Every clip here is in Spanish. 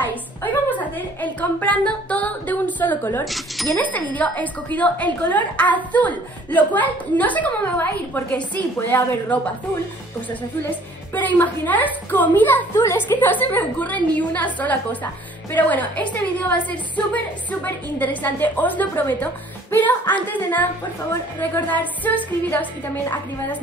Hoy vamos a hacer el comprando todo de un solo color y en este vídeo he escogido el color azul, lo cual no sé cómo me va a ir porque sí, puede haber ropa azul, cosas azules, pero imaginaros comida azul, es que no se me ocurre ni una sola cosa. Pero bueno, este vídeo va a ser súper, súper interesante, os lo prometo. Pero antes de nada, por favor, recordad suscribiros y también activar las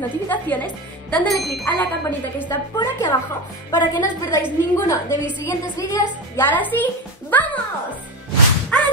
notificaciones, dándole clic a la campanita que está por aquí abajo para que no os perdáis ninguno de mis siguientes vídeos. Y ahora sí, ¡vamos!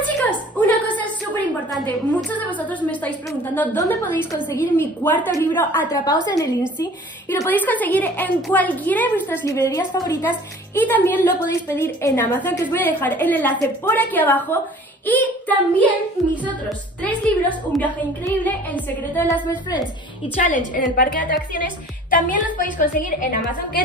Chicos, una cosa súper importante. Muchos de vosotros me estáis preguntando dónde podéis conseguir mi cuarto libro Atrapados en el INSI y lo podéis conseguir en cualquiera de vuestras librerías favoritas y también lo podéis pedir en Amazon, que os voy a dejar el enlace por aquí abajo. Y también mis otros tres libros, Un viaje increíble, El secreto de las best friends y Challenge en el parque de atracciones, también los podéis conseguir en Amazon, que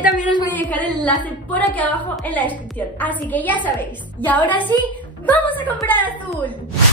también os voy a dejar el enlace por aquí abajo en la descripción. Así que ya sabéis. Y ahora sí, ¡vamos a comprar azul!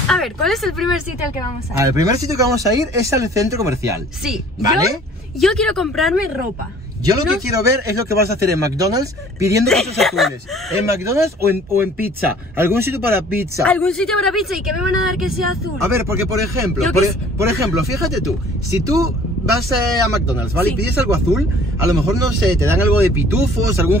A ver, ¿cuál es el primer sitio al que vamos a ir? Al primer sitio que vamos a ir es al centro comercial. Sí, ¿Vale? Yo, yo quiero comprarme ropa. Yo lo ¿No? que quiero ver es lo que vas a hacer en McDonald's pidiendo cosas azules. ¿En McDonald's o en, o en pizza? ¿Algún sitio para pizza? ¿Algún sitio para pizza y que me van a dar que sea azul? A ver, porque por ejemplo, por, que e- por ejemplo, fíjate tú, si tú vas eh, a McDonald's, ¿vale? Sí. Y pides algo azul, a lo mejor no sé, te dan algo de pitufos, algún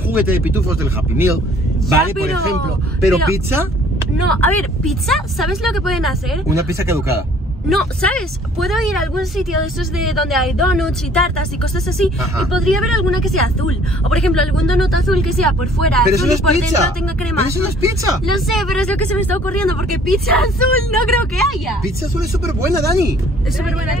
juguete de pitufos del Happy Meal, ¿vale? por pero- ejemplo. Pero, pero- pizza, No, a ver, pizza, ¿sabes lo que pueden hacer? una pizza caducada. No, ¿sabes? Puedo ir a algún sitio de estos de donde hay donuts y tartas y cosas así Ajá. y podría haber alguna que sea azul. O por ejemplo, algún donut azul que sea por fuera Pero eso azul no y es por pizza. dentro tenga crema. Pero eso no es pizza. Lo sé, pero es lo que se me está ocurriendo porque pizza azul no creo que haya. Pizza azul es súper buena, Dani. Es súper buena,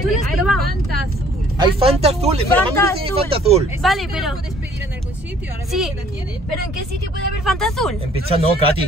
¿tú la has Hay probado? Fanta azul. Hay Fanta azul, Fanta mami tiene azul. Fanta azul. Vale, pero- puedes pedir en algún sitio, Sí, vez que la tienen. pero ¿en qué sitio puede haber Fanta azul? En pizza no, que Katy.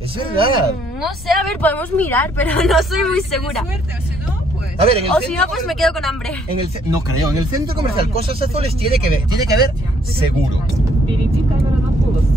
Es verdad. Mm, No sé, a ver, podemos mirar, pero no soy muy Tienes segura. suerte, o si no, pues... A ver, en el O si no, pues me quedo con hambre. En el no creo, en el centro comercial cosas azules tiene que ver, tiene que haber seguro.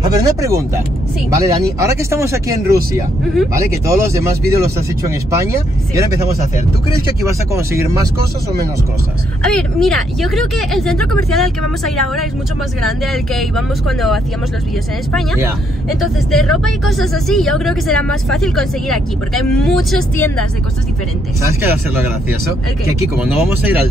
A ver, una pregunta. Sí. Vale, Dani, ahora que estamos aquí en Rusia, Ujú. ¿vale? Que todos los demás vídeos los has hecho en España Sí. y ahora empezamos a hacer. ¿Tú crees que aquí vas a conseguir más cosas o menos cosas? A ver, mira, yo creo que el centro comercial al que vamos a ir ahora es mucho más grande al que íbamos cuando hacíamos los vídeos en España. Ya. Entonces, de ropa y cosas así, yo creo que será más fácil conseguir aquí, porque hay muchas tiendas de cosas diferentes. ¿Sabes qué va a ser lo gracioso? Que aquí como no vamos a ir al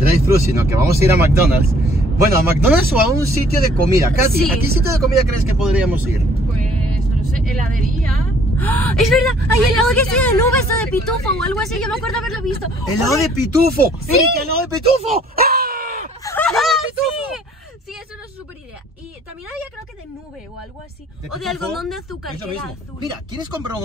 drive-thru, sino que vamos a ir a McDonald's. Bueno, a McDonald's o a un sitio de comida. Katy, Sí. ¿a qué sitio de comida crees que podríamos ir? Pues, no lo sé, heladería. ¡Ah! Es verdad, hay Ay, helado sí, que sea de ya o de pitufo o algo así, yo me acuerdo haberlo visto. ¡Helado de pitufo! ¡Erika, helado de pitufo! ¡Ah! ¡Helado de pitufo! Sí, es una super idea. Y también había creo que de nube o algo así. ¿De o de algodón de azúcar, Es lo que era azul. Mira, ¿quieres comprar un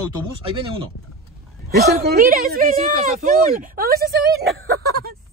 autobús? Ahí viene uno. Es el color Mira, que es verdad, azul. Vamos a subirnos.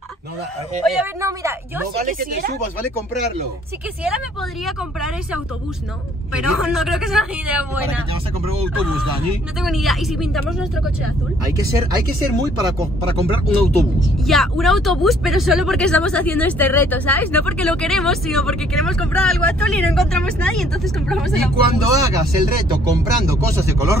No, no, eh, Oye, eh, a ver, no, mira, yo no si vale que quisiera... te subas, vale comprarlo. Si quisiera me podría comprar ese autobús, ¿no? Pero no creo que sea una idea ¿Para qué te buena. vas a comprar un autobús, Dani? No tengo ni idea. ¿Y si pintamos nuestro coche de azul? Hay que ser, hay que ser muy para, para comprar un autobús. Ya, un autobús, pero solo porque estamos haciendo este reto, ¿sabes? No porque lo queremos, sino porque queremos comprar algo azul y no encontramos nadie, entonces compramos el Y autobús. cuando hagas el reto comprando cosas de color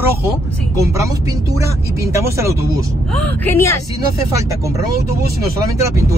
rojo, Sí. compramos pintura y pintamos el autobús. ¡Oh! ¡Genial! Así no hace falta comprar un autobús, sino solamente la pintura.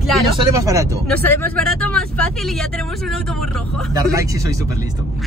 Claro. Y nos sale más barato. Nos sale más barato, más fácil y ya tenemos un autobús rojo. Dar like si soy súper listo.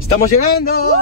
¡Estamos llegando! Vamos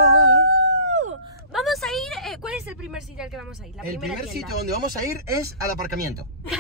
a ir. eh, ¿Cuál es el primer sitio al que vamos a ir? La El primer tienda. sitio donde vamos a ir es al aparcamiento.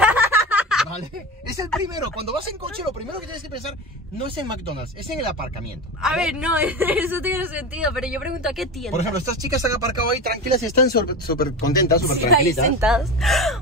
¿Vale? Es el primero. Cuando vas en coche, lo primero que tienes que pensar no es en McDonald's, es en el aparcamiento. A ver, no, eso tiene sentido, pero yo pregunto a qué tienda. Por ejemplo, estas chicas han aparcado ahí tranquilas y están súper contentas, súper Sí, ahí tranquilitas. sentados.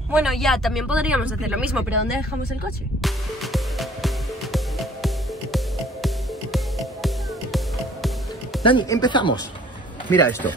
Bueno, ya, también podríamos hacer lo mismo, pero ¿dónde dejamos el coche? Dani, empezamos. Mira esto.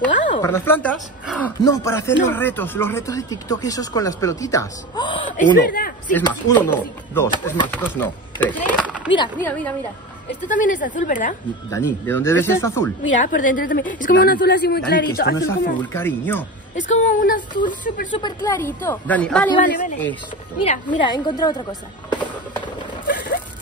¡Wow! ¿Para las plantas? ¡Ah! No, para hacer los retos. Los retos de TikTok esos con las pelotitas. es uno. verdad. Sí, es más, uno no. sí. Dos. Es más, dos no. Tres. ¿Tres? Mira, mira, mira, mira. Esto también es azul, ¿verdad? Dani, ¿de dónde ves Esto- este azul? Mira, por dentro también. Es como un azul así muy Dani, que clarito. esto no es como- azul, cariño. Es como un azul súper, súper clarito. Dani, vale, azul vale, es vale. esto. Mira, mira, he encontrado otra cosa.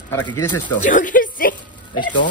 ¿Para qué quieres esto? Yo qué sé. ¿Esto?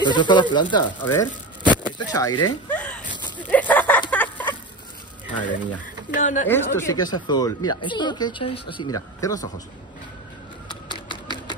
Esto es para las plantas. A ver. ¿Esto echa aire? Madre mía. No, no, Esto no, sí que es azul. Mira, esto lo que echa es así. Mira, cierra los ojos.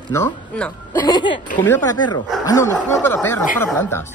¿No? No. Comida para perro. Ah, no, no es comida para perro, es para plantas.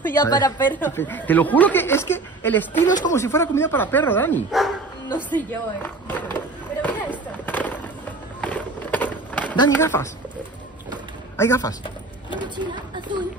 Comida para perro. Te, te lo juro que es que el estilo es como si fuera comida para perro, Dani. No sé yo, eh. Pero mira esto. Dani, gafas. Hay gafas. Una mochila azul.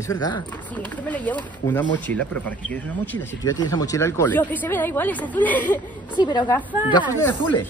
Es verdad. Sí, esto me lo llevo. Una mochila, pero ¿para qué quieres una mochila? Si tú ya tienes la mochila al cole. Yo que se me da igual, es azul. sí, pero gafas. Gafas de azules.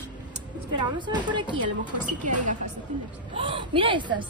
Espera, vamos a ver por aquí. A lo mejor sí que hay gafas azules. ¡Oh! Mira estas.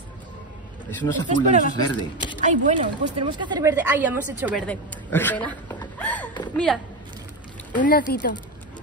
Eso no es Esto azul, eso es verde. Ay, bueno, pues tenemos que hacer verde. Ay, ya hemos hecho verde. Qué pena. Mira, un lacito.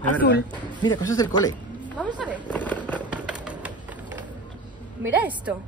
Azul. verdad. Mira, cosas del cole. Vamos a ver. Mira esto.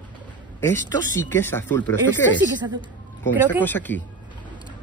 Esto sí que es azul, pero ¿esto, esto qué es? sí que es azul. Con Creo esta que cosa aquí.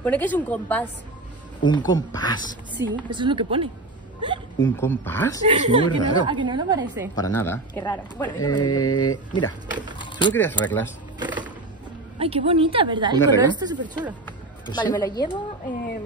pone que es un compás. Un compás. Sí, eso es lo que pone. ¿Un compás? Es muy ¿A que, no, raro. ¿A que no lo parece? Para nada. Qué raro. Bueno. Eh, mira, solo querías reglas. Ay, qué bonita, ¿verdad? El ¿Una color está súper chulo. Pues vale, sí. me lo llevo. Eh...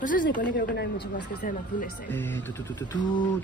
Cosas de cole creo que no hay mucho más que sean azules, ¿eh? Eh, tu, tu, tu,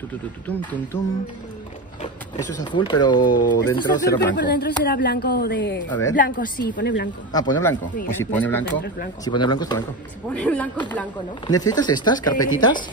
Eso es azul, pero Esto es dentro azul, será pero blanco. por dentro será blanco de... A ver. Blanco, sí, pone blanco. Ah, pone blanco. Sí, pues si pone blanco, blanco. si pone blanco es blanco. Si pone blanco es blanco, ¿no? ¿Necesitas estas carpetitas?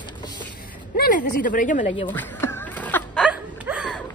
No necesito, pero yo me la llevo.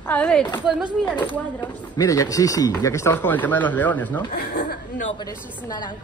A ver, podemos mirar cuadros. Mira, ya, sí, sí, ya que estamos con el tema de los leones, ¿no? No, pero eso es naranja.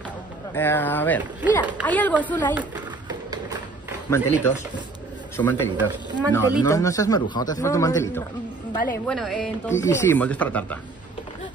Eh, a ver, Mira, hay algo azul ahí. mantelitos. Son mantelitos. Un mantelito. No, no, no seas maruja, no te hace falta un mantelito. no, Vale, bueno, eh, Y, entonces... y sí, moldes para tarta.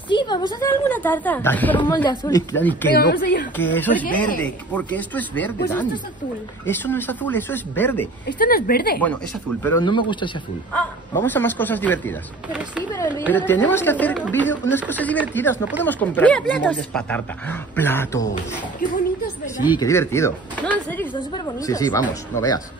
Sí, vamos a hacer alguna tarta Dani. con un molde azul. Dani, que Pero no, que eso ¿Por es qué? verde. Porque esto es verde, Pues Dani. esto es azul. Eso no es azul, eso es verde. Esto no es verde. Bueno, es azul, pero no me gusta ese azul. Ah, Vamos a más cosas divertidas. pero sí, pero el vídeo Pero tenemos que hacer bueno. vídeo, unas cosas divertidas. No podemos comprar Mira, platos. moldes para tarta. ¡Ah! ¡Platos! Qué bonitos, ¿verdad? Sí, qué divertido. No, en serio, están súper bonitos. Sí, sí, vamos, no veas.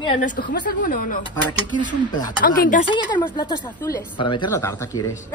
Mira, ¿nos cogemos alguno o no? ¿Para qué quieres un plato? Aunque en casa ya tenemos platos azules. Para meter la tarta quieres.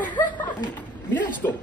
Mira esto.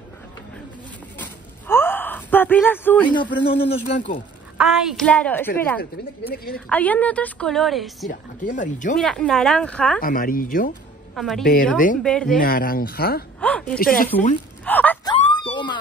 ¡Papel azul! Ay, no, pero no, no, no es blanco. Ay, claro, espera. espérate, ven aquí, ven aquí, ven aquí. Habían de otros colores. Mira, aquí hay amarillo, Mira, naranja, amarillo, amarillo, verde, verde. naranja. ¡Ah! Y ¿Esto espera. es azul? ¡Azul! ¡Toma!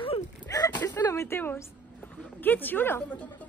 Esto lo metemos. ¡Qué chulo!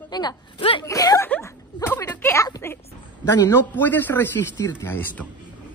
Venga. No, pero ¿qué haces? Dani, no puedes resistirte a esto.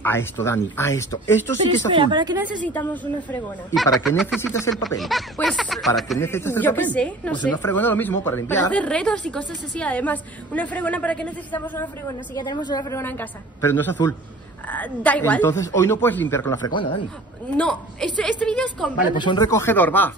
A esto, Dani, a esto. Esto sí Pero que es espera, azul. ¿para qué necesitamos una fregona? ¿Y para qué necesitas el papel? Pues ¿Para qué necesitas el Yo papel? qué sé, no pues sé. una fregona lo mismo, para para limpiar. hacer retos y cosas así. Además, una fregona, ¿para qué necesitamos una fregona? Si ya tenemos una fregona en casa. Pero no es azul. Ah, da igual. Entonces, hoy no puedes limpiar con la fregona, Dani. No, este, este vídeo es con... Vale, pues un recogedor, va.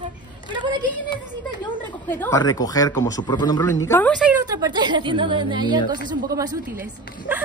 Pero ¿para qué necesita yo un recogedor? Para recoger, como su propio nombre lo indica. Vamos a ir a otra parte de la tienda donde haya cosas un poco más útiles.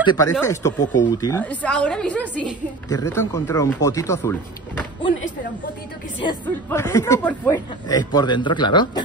¿Te parece ¿No? esto poco útil? Pues Ahora mismo sí. Te reto a encontrar un potito azul. Un, espera, un potito que sea azul por dentro o por fuera. Es por dentro, claro.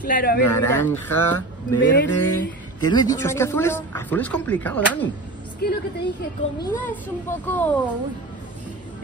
Claro, a ver, mira. Naranja, verde. Verde, Te lo he dicho, es que azul es, amarillo. azul es complicado, Dani. Es que lo que te dije, comida es un poco...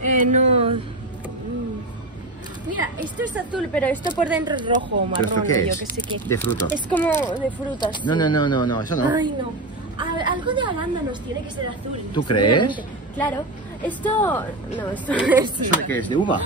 Eh, no... Mira, esto es azul, pero esto por dentro es rojo o ¿Pero marrón, esto qué o yo es? qué sé qué. De fruto. Es como de frutas. No, sí. no, no, no, no, eso no. Ay, no. Algo de arándanos tiene que ser azul. ¿Tú crees? Claro. Esto... No, esto es... ¿Eso de qué es? ¿De uva?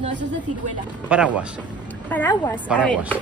No, eso es de ciruela. Paraguas. Paraguas. a Paraguas. ver.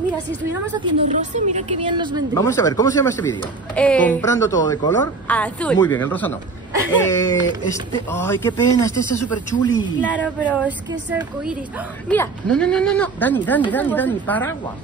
Mira, si estuviéramos haciendo rosa, mira qué bien nos vendría. Vamos a ver, ¿cómo se llama este vídeo? Eh, Comprando todo de color. Azul. Muy bien, el rosa no. Eh, este, ay, qué pena, este está súper chuli. Claro, pero es que es arcoíris. ¡Ah! Mira, No, no, no, no, no. Dani, Dani, Dani, Dani, paraguas.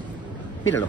Míralo.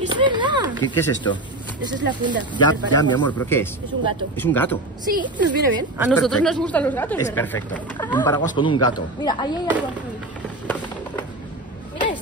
es verdad. ¿Qué, qué es esto? Eso es la funda. Ya, ya, mi amor, ¿pero qué es? Es un gato. Es un gato. Sí, nos viene bien. A Es nosotros perfecto. nos gustan los gatos, Es ¿verdad? perfecto. Un paraguas con un gato. Mira, ahí hay algo azul.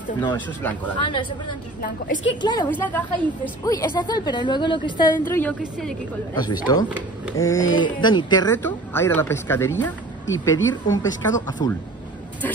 Esto. No, eso es blanco, Ah, Dani. no, eso por dentro es blanco. Es que, claro, ves la caja y dices, uy, es azul, pero luego lo que está dentro yo qué sé de qué color es. ¿Has visto? Eh, Dani, te reto a ir a la pescadería y pedir un pescado azul.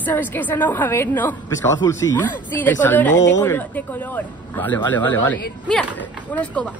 Sabes que eso no va a haber, ¿no? Pescado azul, sí. Sí, de El color, de salmón, color, el- de color. Vale, vale, vale, vale. Mira, una escoba.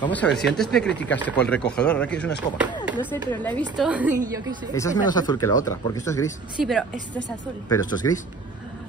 Vamos a ver, si antes me criticaste por el recogedor, ahora quieres una escoba. No sé, pero la he visto y yo qué sé. Esa es menos azul que la otra, porque esto es gris. Sí, pero esto es azul. Pero esto es gris.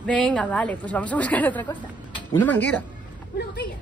Venga, vale, pues vamos a buscar otra cosa. Una manguera. Una botella.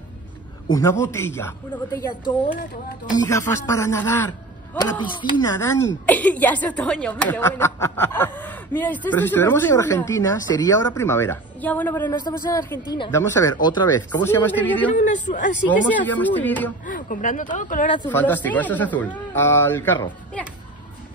Una botella. Una botella toda, toda, toda. Y gafas para nadar. ¡A la piscina, Dani! ya es otoño, pero bueno. Mira, esto Pero si estuviéramos en. Argentina, sería ahora primavera. Ya, bueno, pero no estamos en Argentina. Vamos a ver otra vez. ¿Cómo Sí, se llama este vídeo? así ¿Cómo que sea se llama este vídeo? Comprando todo color azul. Fantástico, sé. esto es azul. Al carro. Mira.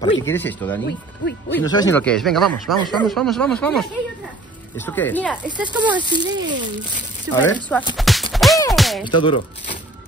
¿Para Uy. qué quieres esto, Dani? Uy, uy, uy. Si no sabes ni lo que es. Venga, vamos, vamos, vamos, vamos, vamos, vamos. Aquí hay otra. ¿Esto qué es? Mira, esto es como así de... A Súper ver. suave. ¡Eh! Está duro.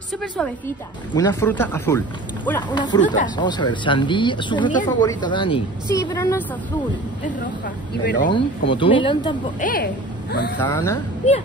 Súper suavecita. Una fruta azul. Una, una Frutas. fruta. Vamos a ver. Sandía. Su fruta favorita, Dani. Sí, pero no es azul. Es roja. Y verde. Melón, como tú. Melón tampoco. ¡Eh! Manzana. Mira.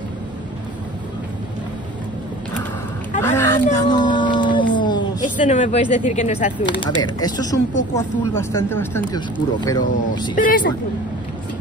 ¡Arándanos! Esto no me puedes decir que no es azul. A ver, esto es un poco azul, bastante, bastante oscuro, pero sí. Pero es azul.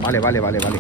Vale, vale, vale, vale.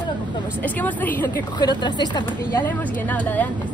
Es que hemos tenido que coger otra cesta porque ya la hemos llenado, la de antes.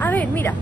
A ver, mira.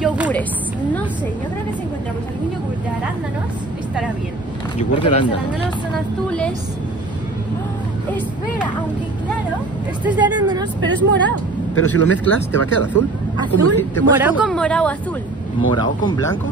Yogures. No sé, yo creo que si encontramos algún yogur de arándanos, estará bien. Yogur de Porque Los arándano. arándanos son azules. ¡Ah! Espera, aunque claro, este es de arándanos, pero es morado. Pero si lo mezclas, te va a quedar azul. Como Azul, hici- ¿te acuerdas morado con morado azul. Morado con blanco.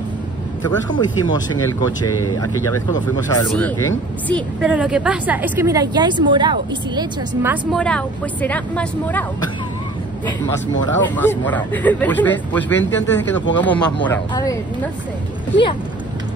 ¿Te acuerdas cómo hicimos en el coche aquella vez cuando fuimos al Sí, Burger King? sí, pero lo que pasa es que mira, ya es morado y si le echas más morado, pues será más morado. Más morado, más morado. Pues, ve- pues vente antes de que nos pongamos más morados. A ver, no sé. Mira,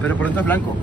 Pero por dentro es blanco.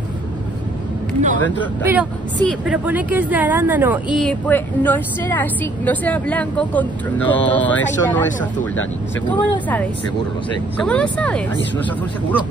No, Por dentro, pero sí, pero pone que es de arándano y pues no será así, no será blanco con, tro- No, eso no es azul, Dani. Seguro. ¿Cómo lo sabes? Seguro, lo sé. ¿Cómo lo sabes? Dani, eso no es azul seguro.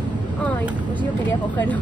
Quería cogerlo.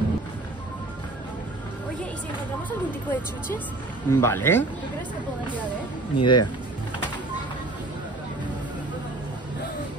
Oye, ¿y si encontramos algún tipo de chuches? Vale, ¿Tú crees que podría haber? ni idea.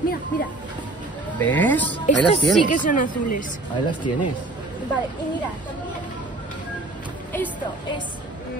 Mira, mira. ¿Ves? Ahí las Estos tienes. sí que son azules. Ahí las tienes. Vale, y mira, también. Esto es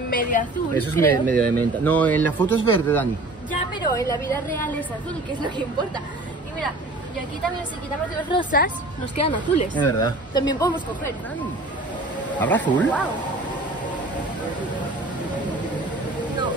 medio azul. Eso es creo. medio de menta. No, en la foto es verde, Dani. Ya, pero en la vida real es azul, que es lo que importa. Y aquí también si quitamos las rosas, nos quedan azules. Es verdad. También podemos coger. ¿Habrá azul? ¡Wow!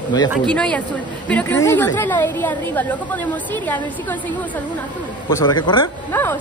No hay azul. Aquí no hay azul. Pero creo que hay otra heladería arriba. Luego podemos ir y a ver si conseguimos algún azul. Pues habrá que correr. ¡Vamos!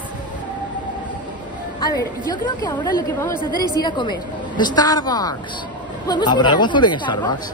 A ver, yo creo que ahora lo que vamos a hacer es ir a comer. Starbucks. ¿Podemos ¿Habrá algo azul en Starbucks?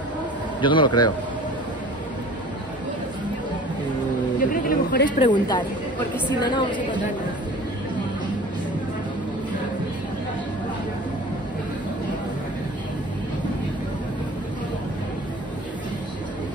Yo no me lo creo. Yo creo que lo mejor es preguntar, porque si no, no vamos a encontrar nada.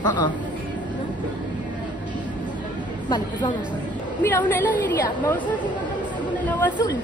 Ah, ah. Vale, pues vamos. Mira, una heladería. Vamos a ver si encontramos algún helado azul.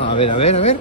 A ver, a ver, a ver.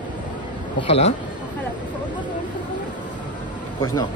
Ojalá. Ojalá, por favor, por favor, por favor. Pues no.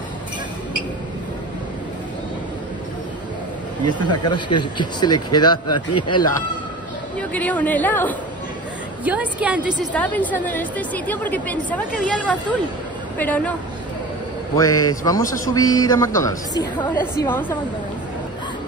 Y esta es la cara que, que se le queda a Daniela. Yo quería un helado. Yo es que antes estaba pensando en este sitio porque pensaba que había algo azul, pero no. Pues vamos a subir a McDonald's. Sí, ahora sí, vamos a McDonald's.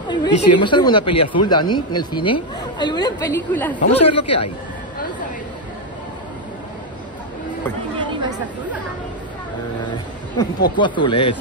¿Alguna ¿Y si vemos alguna peli azul, Dani, en el cine? ¿Alguna película azul? Vamos a ver lo que hay. Vamos a ver. ¿No es azul o no? Un poco azul es.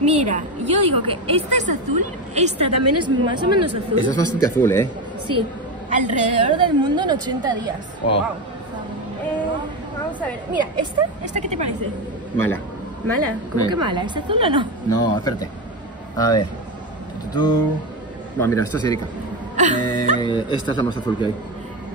Mira, yo digo que esta es azul, esta también es más o menos azul. Esa es bastante azul, ¿eh? Sí, alrededor del mundo en 80 días. Oh. Wow. Eh, vamos a ver, mira, ¿esta? ¿Esta qué te parece? Mala. ¿Mala? ¿Cómo Sí. que mala? ¿Es azul o no? No, espérate. A ver. Tu, tu. No, mira, esta es Erika. Eh, esta es la más azul que hay.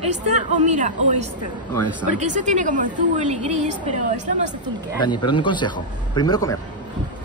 ¿Esta o mira, o esta? No, esta. Porque esta tiene como azul y gris, pero es la más azul que hay. Dani, pero un consejo. Primero comer.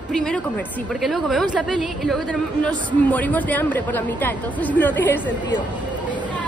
Primero comer, sí, porque luego vemos la peli y luego tenemos- nos morimos de hambre por la mitad, entonces no tiene sentido.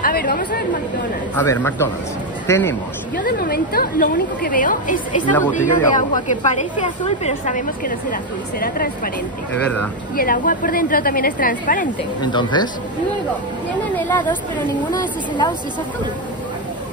A ver, vamos a ver McDonald's. A ver, McDonald's. Tenemos. Yo de momento lo único que veo es esta La botella, botella de agua. agua. que parece azul, pero sabemos que no será azul, será transparente. Es verdad. Y el agua por dentro también es transparente. Entonces, Luego, tienen helados, pero ninguno de estos helados es azul.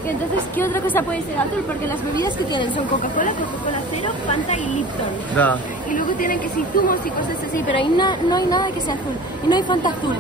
Entonces, ¿qué otra cosa puede ser azul? Porque las bebidas que tienen son Coca-Cola, Coca-Cola Cero, Fanta y Lipton. da. Y luego tienen que sí zumos y cosas así, pero ahí na- no hay nada que sea azul. Y no hay Fanta azul.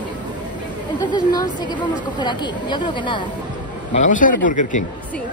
Entonces no sé qué podemos coger aquí. Yo creo que nada. Vale, vamos a ver Burger King. Sí.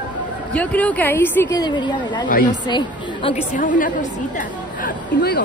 Yo creo que ahí sí que debería haber algo, Ahí. no sé. Aunque sea una cosita. Y luego,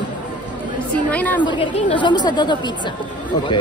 si no hay nada en Burger King, nos vamos a Todo Pizza. Ok.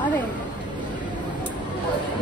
A ver.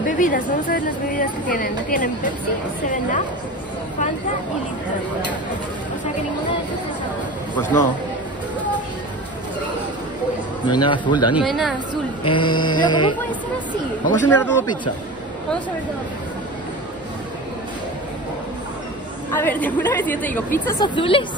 Bebidas, vamos a ver las bebidas que tienen. Tienen Pepsi, 7-Up, Fanta y Litra. O sea que ninguna de esas es azul. Pues no. No hay nada azul, Dani. No hay nada azul. Eh, Pero ¿cómo puede ser así? Vamos a mirar todo pizza. Vamos a ver todo. A ver, de alguna vez yo te digo, ¿pizzas azules?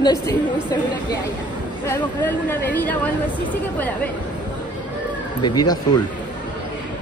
No estoy muy segura que haya. Pero a lo mejor alguna bebida o algo así sí que puede haber. Bebida azul.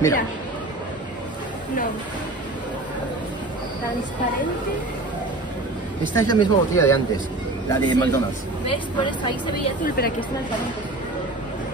Mira. No. Transparente. Esta es la misma botella de antes. La de McDonald's. ¿Ves? Por eso ahí se veía azul, pero aquí es transparente.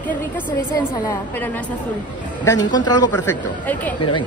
Qué rica se ve esa ensalada, pero no es azul. Dani, encontré algo perfecto. ¿El qué? Mira, ven.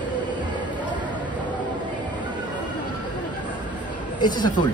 Este es azul.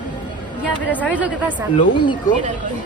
Ya, pero ¿sabes lo que pasa? Lo único... Tiene alcohol.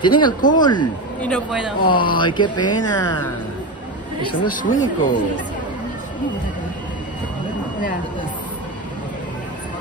¡Tienen alcohol! Y no puedo. ¡Ay, qué pena! Eso no es único.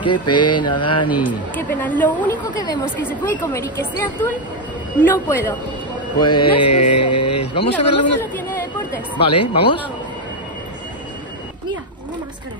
¡Qué pena, Dani! Qué pena, lo único que vemos que se puede comer y que sea azul, no puedo. Pues... Vamos Mira, a ver vamos alguna... a la tienda de deportes. Vale, ¿vamos? Mira, una máscara.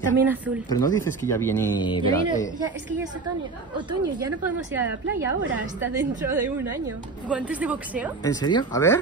También azul. Pero no dices que ya viene... Ya verano, viene- eh, ya, es que ya es otoño. Otoño, ya no podemos ir a la playa ahora, hasta dentro de un año. ¿Guantes de boxeo? ¿En serio? A ver.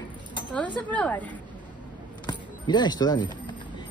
Vamos a probar. Mira esto, Dani.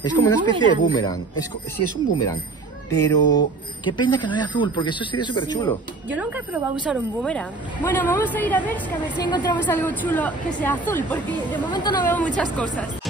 Es como Un una especie de boomerang. Es, sí, es un boomerang. Pero qué pena que no hay azul, porque eso sería súper chulo. Yo nunca he probado usar un boomerang. Bueno, vamos a ir a ver, a ver si encontramos algo chulo que sea azul, porque de momento no veo muchas cosas.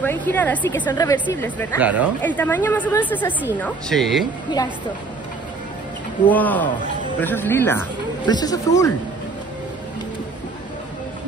Pueden girar así, que son reversibles, ¿verdad? Claro. El tamaño más o menos es así, ¿no? Sí. Mira esto. ¡Wow! Pero eso es lila. Pero eso es azul.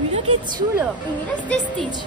Mira qué chulo. Y mira este Stitch.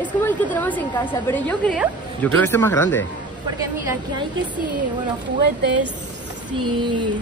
Es como el que tenemos en casa, pero yo creo... Yo creo que este es más grande. Porque mira, aquí hay que sí, bueno, juguetes, sí...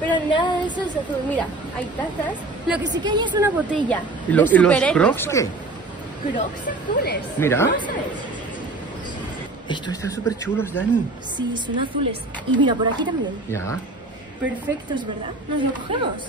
Pero nada de eso es azul. Mira, hay tazas. Lo que sí que hay es una botella. ¿Y, lo- y los crocs qué? Crocs azules. Mira. Estos están súper chulos, Dani. Sí, son azules. Y mira, por aquí también. Ya. Perfectos, ¿verdad? Nos lo cogemos.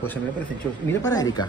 Pues a mí me parecen chulos. Mira para Erika.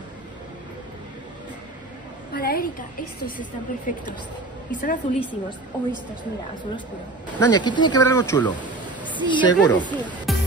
Para Erika, estos están perfectos. Y son azulísimos. O estos, mira, azul oscuro. Dani, aquí tiene que haber algo chulo. Sí, yo Seguro. creo que sí.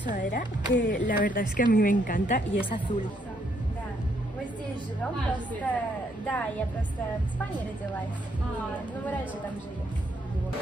de encontrar esta sudadera que la verdad es que a mí me encanta y es azul. Да, мы здесь живем, просто, да, я просто в Испании родилась, и, ну, мы раньше там жили.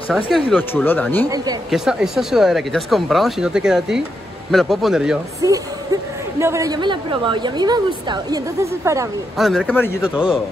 ¿Sabes qué es lo chulo, Dani? ¿El qué? Que esa, esa sudadera que te has comprado, si no te queda a ti, me la puedo poner yo. Sí, no, pero yo me la he probado y a mí me ha gustado y entonces es para mí. Ah, mira qué amarillito todo.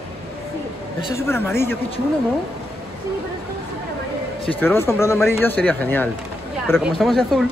Eso es súper amarillo, qué chulo, ¿no? Sí, pero es como súper amarillo. Si estuviéramos comprando amarillo sería genial. Ya, Pero como ¿eh? estamos de azul,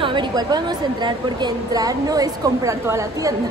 no, a ver, igual podemos entrar porque entrar no es comprar toda la tienda,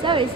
¿sabes?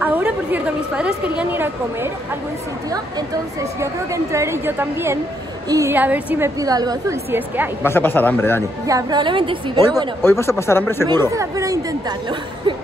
Ahora, por cierto, mis padres querían ir a comer a algún sitio, entonces yo creo que entraré yo también y a ver si me pido algo azul, si es que hay. vas a pasar hambre, Dani. Ya, probablemente sí, pero Hoy, bueno, hoy vas a pasar hambre seguro. merece la pena intentarlo.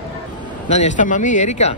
Dani, ¿está mami y Erika?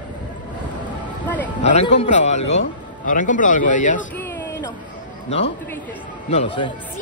vale. ¿Habrán comprado algo? ¿Habrán comprado algo yo ellas? digo que no. ¿No? ¿Tú qué dices? No lo sé. Sí.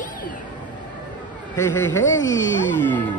¡Hey, hey, hey!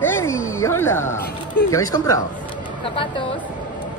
Hey. ¡Hola! ¿Qué habéis comprado? Zapatos.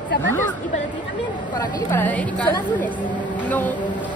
Zapatos Ah. y para ti también. Para mí, para Erika. Son azules. No.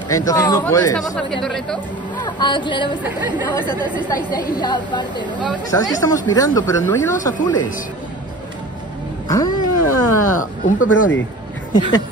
Entonces no ¿cuándo puedes. estamos haciendo reto? Ah, claro, vosotros, no, vosotros estáis ahí ya aparte, ¿no? ¿Sabes qué estamos mirando? Pero no hay los azules. ¡Ah! Un pepperoni.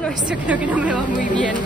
No, eso creo que no me va muy bien.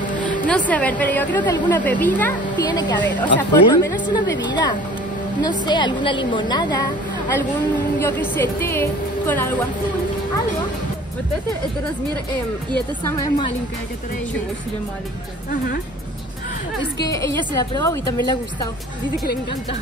No sé, a ver, pero yo creo que alguna bebida tiene que haber. O sea, por ¿Azul? lo menos una bebida. No sé, alguna limonada, algún, yo qué sé, té con algo azul, algo. Вот это, это размер М, и это самая маленькая, которая Чего себе маленькая. Ajá. Es que ella se la ha probado y también le ha gustado. Dice que le encanta.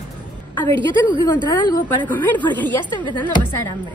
A ver, yo tengo que encontrar algo para comer porque ya está empezando a pasar hambre.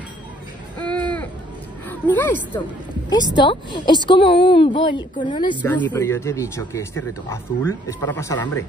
Mira esto. Esto es como un bol con un Dani, smoothie. pero yo te he dicho que este reto azul es para pasar hambre.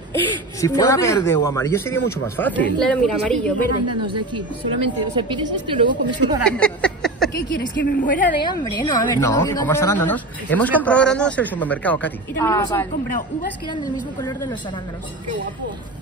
Si fuera No, pero- verde o amarillo sería mucho más fácil. Claro, mira, amarillo, verde. Arándanos de aquí. Solamente, o sea, pides esto y luego comes solo arándanos. ¿Qué quieres? ¿Que me muera de hambre? No, a ver. No, que comas arándanos. Hemos comprado arándanos en el supermercado, Katy. Y también Ah, hemos vale. comprado uvas que eran del mismo color de los arándanos.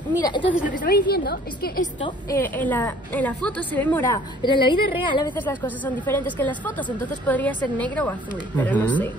Mira, entonces lo que estaba diciendo es que esto eh, en, la, en la foto se ve morado, pero en la vida real a veces las cosas son diferentes que en las fotos, entonces podría ser negro o azul, pero no Ujú. sé.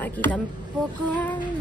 Aquí tampoco.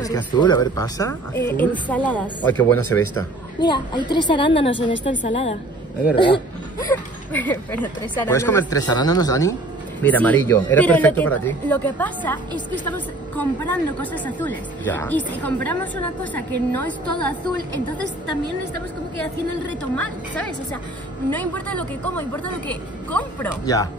Es que azul, a ver, pasa. Eh, Azul. ensaladas. Ay, qué buena se ve esta. Mira, hay tres arándanos en esta ensalada. Es verdad. pero tres arándanos. ¿Puedes comer tres arándanos, Dani? Mira, Sí, amarillo. Era perfecto que, para ti. Lo que pasa es que estamos comprando cosas azules. Ya. Y si compramos una cosa que no es todo azul, entonces también estamos como que haciendo el reto mal, ¿sabes? O sea, no importa lo que como, importa lo que compro. Ya.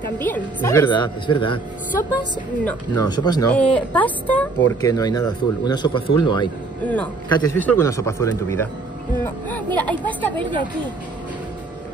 También, Es ¿sabes? verdad, es verdad. Sopas, no. No, sopas no. Eh, pasta, Porque no hay nada azul. Una sopa azul no hay. no. Katy, ¿has visto alguna sopa azul en tu vida? No. Mira, hay pasta verde aquí.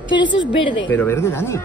Pero eso es verde. Pero verde, Dani.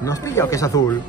¿No has pillado que es azul?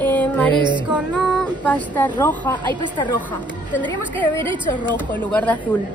Eh, marisco no, pasta roja. Hay pasta roja. Tendríamos que haber hecho rojo en lugar de azul.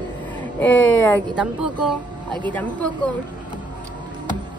Eh, aquí tampoco, aquí tampoco.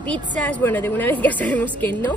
Pizzas, bueno, de una vez ya sabemos que no.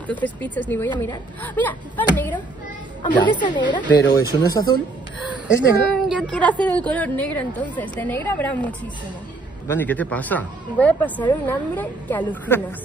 Entonces pizzas ni voy a mirar. Mira, pan negro. Hamburguesa negra. Pero eso no es azul. Es negro. Mm, yo quiero hacer el color negro entonces. De negro habrá muchísimo. Dani, ¿qué te pasa? Voy a pasar un hambre que alucinas.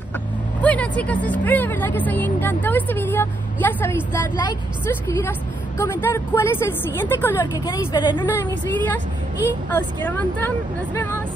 bueno chicos, espero de verdad que os haya encantado este vídeo. Ya sabéis, dar like, suscribiros, comentar cuál es el siguiente color que queréis ver en uno de mis vídeos. Y os quiero un montón. Nos vemos.